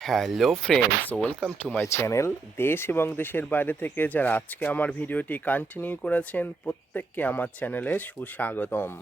Hello friends welcome to my channel দেশ এবং দেশের বাইরে থেকে যারা আজকে আমার ভিডিওটি কন্টিনিউ করেছেন, প্রত্যেককে আমার চ্যানেলে সুস্বাগতম।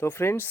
তো ফ্রেন্ডস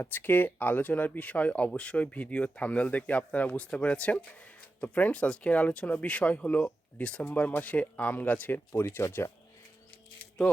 আজকে আলোচনার বিষয় অবশ্যই ভিডিও থামনেল দেখে আপনারা বুঝতে পেরেছেন। তো ফ্রেন্ডস আজকের আলোচনার বিষয় হলো ডিসেম্বর মাসে আম গাছের পরিচর্যা। তো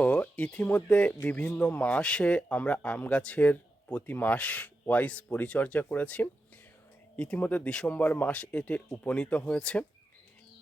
ইতিমধ্যে বিভিন্ন মাসে আমরা আম গাছের প্রতি মাস ওয়াইজ পরিচর্যা করেছি। ইতিমধ্যে ডিসেম্বর মাস এতে উপনীত হয়েছে।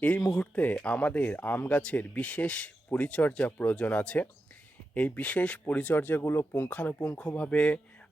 এই মুহূর্তে আমাদের আম গাছের বিশেষ পরিচর্যা প্রয়োজন আছে। এই বিশেষ পরিচর্যাগুলো পুঙ্খানুপুঙ্খভাবে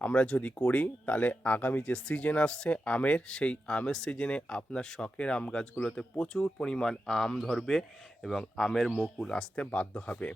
আমরা যদি করি, তাহলে আগামী যে সিজন আসছে, আমের, সেই আমের সিজনে আপনার শখের আম গাছগুলোতে প্রচুর পরিমাণ আম ধরবে এবং আমের মুকুল আসতে বাধ্য হবে।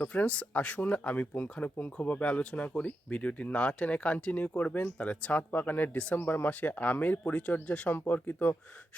তো ফ্রেন্ডস আসুন আমি পুঙ্খানুপুঙ্খভাবে আলোচনা করি। ভিডিওটি না টেনে কন্টিনিউ করবেন। তাহলে ছাদ বাগানের ডিসেম্বর মাসে আমের পরিচর্যা সম্পর্কিত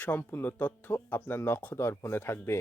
সম্পূর্ণ তথ্য আপনার নক্ষদর্পণে থাকবে।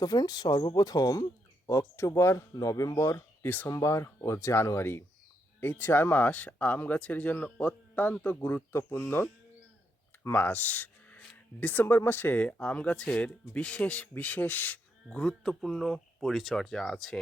তো ফ্রেন্ডস সর্বপ্রথম অক্টোবর, নভেম্বর, ডিসেম্বর ও জানুয়ারি। এই চার মাস আম গাছের জন্য অত্যন্ত গুরুত্বপূর্ণ মাস। ডিসেম্বর মাসে আম গাছের বিশেষ বিশেষ গুরুত্বপূর্ণ পরিচর্যা আছে।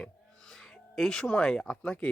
এই সময় আপনাকে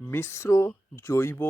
মিশ্র জৈব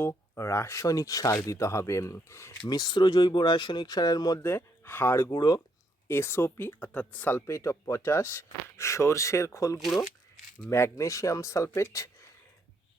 রাসায়নিক সার দিতে হবে। মিশ্র জৈব রাসায়নিক সারের মধ্যে হাড় গুঁড়ো এসওপি অর্থাৎ সালফেট অফ পটাশ, সর্ষের খোল গুঁড়ো ম্যাগনেসিয়াম সালফেট,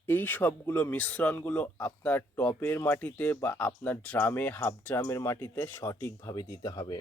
এই সবগুলো মিশ্রণগুলো আপনার টপের মাটিতে বা আপনার ড্রামে, হাফ ড্রামের মাটিতে সঠিকভাবে দিতে হবে।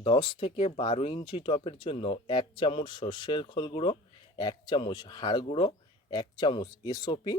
দশ থেকে বারো ইঞ্চি টপের জন্য এক চামচ সর্ষের খোল গুঁড়ো, এক চামচ হাড় গুঁড়ো, এক চামচ এসওপি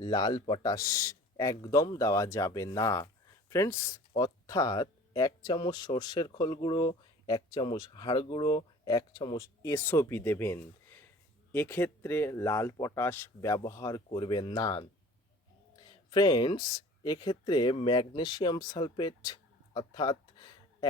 লাল পটাশ। একদম দেওয়া যাবে না। ফ্রেন্ডস, অর্থাৎ এক চামচ সর্ষের খোল গুঁড়ো, এক চামচ হাড় গুঁড়ো, এক চামচ এসওপি দেবেন। এক্ষেত্রে লাল পটাশ ব্যবহার করবেন না। ফ্রেন্ডস, এক্ষেত্রে ম্যাগনেশিয়াম সালফেট, অর্থাৎ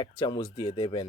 এক চামচ দিয়ে দেবেন।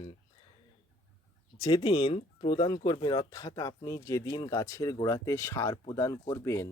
যেদিন প্রদান করবেন, অর্থাৎ আপনি যেদিন গাছের গোড়াতে সার প্রদান করবেন,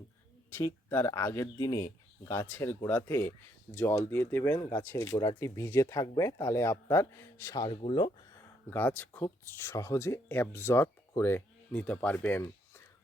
ঠিক তার আগের দিনে গাছের গোড়াতে জল দিয়ে দেবেন, গাছের গোড়াটি ভিজে থাকবে, তাহলে আপনার সারগুলো গাছ খুব সহজে অ্যাবজর্ব করে নিতে পারবেন।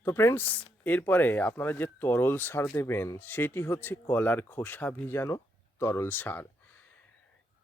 তো ফ্রেন্ডস এরপরে আপনারা যে তরল সার দেবেন, সেটি হচ্ছে কলার খোসা ভিজানো তরল সার।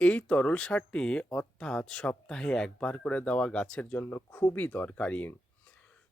এই তরল সারটি অর্থাৎ সপ্তাহে একবার করে দেওয়া গাছের জন্য খুবই দরকারি।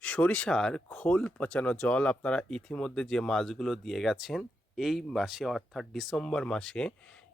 সরিষার খোল পচানো জল আপনারা ইতিমধ্যে যে মাছগুলো দিয়ে গেছেন, এই মাসে অর্থাৎ ডিসেম্বর মাসে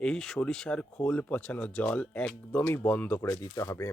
এই সরিষার খোল পচানো জল একদমই বন্ধ করে দিতে হবে।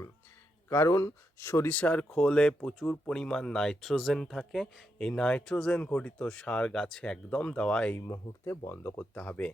কারণ সরিষার খোলে প্রচুর পরিমাণ নাইট্রোজেন থাকে, এই নাইট্রোজেন ঘটিত সার গাছে একদম দেওয়া এই মুহূর্তে বন্ধ করতে হবে।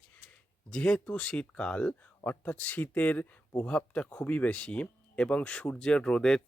যেহেতু শীতকাল, অর্থাৎ শীতের প্রভাবটা খুবই বেশি এবং সূর্যের রোদের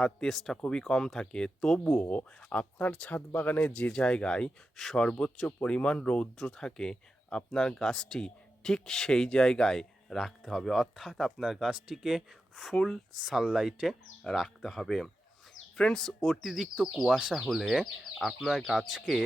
আর তেজটা খুবই কম থাকে, তবুও আপনার ছাদ বাগানে যে জায়গায় সর্বোচ্চ পরিমাণ রৌদ্র থাকে, আপনার গাছটি ঠিক সেই জায়গায় রাখতে হবে। অর্থাৎ আপনার গাছটিকে ফুল সানলাইটে রাখতে হবে। ফ্রেন্ডস, অতিরিক্ত কুয়াশা হলে আপনার গাছকে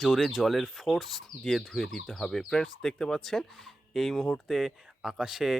জোরে জলের ফোর্স দিয়ে ধুয়ে দিতে হবে। ফ্রেন্ডস দেখতে পাচ্ছেন? এই মুহূর্তে আকাশে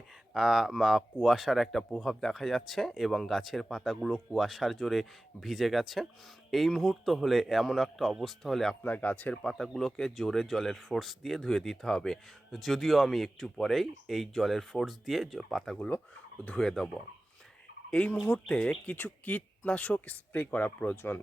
কুয়াশার একটা প্রভাব দেখা যাচ্ছে এবং গাছের পাতাগুলো কুয়াশার জোরে ভিজে গেছে। এই মুহূর্ত হলে, এমন একটা অবস্থা হলে আপনার গাছের পাতাগুলোকে জোরে জলের ফোর্স দিয়ে ধুয়ে দিতে হবে। যদিও আমি একটু পরেই এই জলের ফোর্স দিয়ে পাতাগুলো ধুয়ে দেবো। এই মুহূর্তে কিছু কীটনাশক স্প্রে করা প্রয়োজন।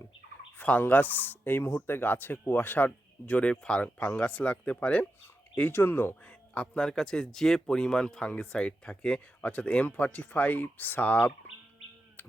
ফাঙ্গাস এই মুহূর্তে গাছে কুয়াশার জোরে ফাঙ্গাস লাগতে পারে। এই জন্য আপনার কাছে যে পরিমাণ ফাঙ্গিসাইড থাকে, অর্থাৎ এম ফর্টি ফাইভ, সাব,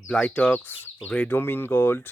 ব্লাইটক্স, রেডোমিন গোল্ড,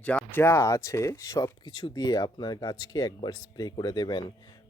যা যা আছে সব কিছু দিয়ে আপনার গাছকে একবার স্প্রে করে দেবেন।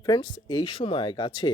ফ্রেন্ডস, এই সময় গাছে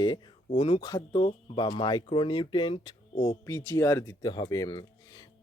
অনুখাদ্য বা মাইক্রোনিউট্রেন্ট ও পিজিআর দিতে হবে।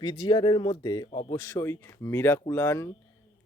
পিজিআরের মধ্যে অবশ্যই মিরাকুলান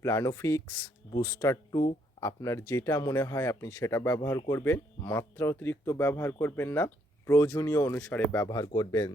প্ল্যানোফিক্স বুস্টার টু আপনার যেটা মনে হয় আপনি সেটা ব্যবহার করবেন, মাত্রা অতিরিক্ত ব্যবহার করবেন না, প্রয়োজনীয় অনুসারে ব্যবহার করবেন।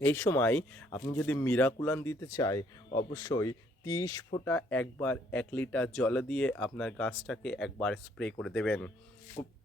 এই সময় আপনি যদি মিরাকুলান দিতে চায়, অবশ্যই তিরিশ ফোঁটা একবার এক লিটার জলে দিয়ে আপনার গাছটাকে একবার স্প্রে করে দেবেন।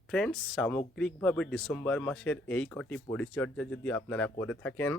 ফ্রেন্ডস সামগ্রিকভাবে ডিসেম্বর মাসের এই কটি পরিচর্যা যদি আপনারা করে থাকেন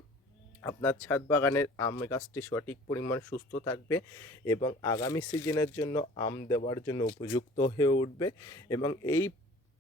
আপনার ছাদ বাগানের আম গাছটি সঠিক পরিমাণ সুস্থ থাকবে এবং আগামী সিজনের জন্য আম দেওয়ার জন্য উপযুক্ত হয়ে উঠবে এবং এই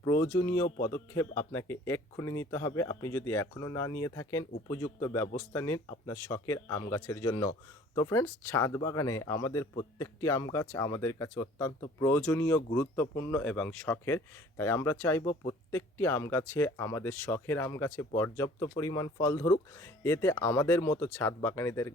প্রয়োজনীয় পদক্ষেপ আপনাকে এক্ষুনি নিতে হবে। আপনি যদি এখনও না নিয়ে থাকেন, উপযুক্ত ব্যবস্থা নিন আপনার শখের আম গাছের জন্য। তো ফ্রেন্ডস ছাদ বাগানে আমাদের প্রত্যেকটি আম গাছ আমাদের কাছে অত্যন্ত প্রয়োজনীয়, গুরুত্বপূর্ণ এবং শখের। তাই আমরা চাইব প্রত্যেকটি আম গাছে আমাদের শখের আম গাছে পর্যাপ্ত পরিমাণ ফল ধরুক। এতে আমাদের মতো ছাদ বাগানীদের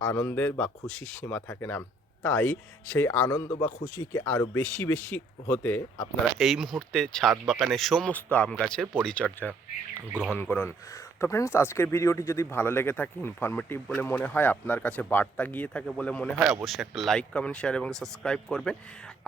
আনন্দের বা খুশির সীমা থাকে না। তাই সেই আনন্দ বা খুশিকে আরও বেশি বেশি হতে আপনারা এই মুহূর্তে ছাদ বাগানের সমস্ত আম গাছের পরিচর্যা গ্রহণ করুন। তো ফ্রেন্ডস আজকের ভিডিওটি যদি ভালো লেগে থাকে ইনফরমেটিভ বলে মনে হয়, আপনার কাছে বার্তা গিয়ে থাকে বলে মনে হয়, অবশ্যই একটা লাইক কমেন্ট শেয়ার এবং সাবস্ক্রাইব করবেন।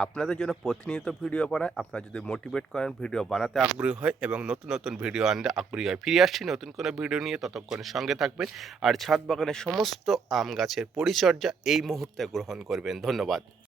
আপনাদের জন্য প্রতিনিয়ত ভিডিও বানায়। আপনারা যদি মোটিভেট করেন, ভিডিও বানাতে আগ্রহী হয় এবং নতুন নতুন ভিডিও আনতে আগ্রহী হয়। ফিরে আসছি নতুন কোনো ভিডিও নিয়ে। ততক্ষণের সঙ্গে থাকবেন। আর ছাদ বাগানের সমস্ত আম গাছের পরিচর্যা এই মুহূর্তে গ্রহণ করবেন। ধন্যবাদ।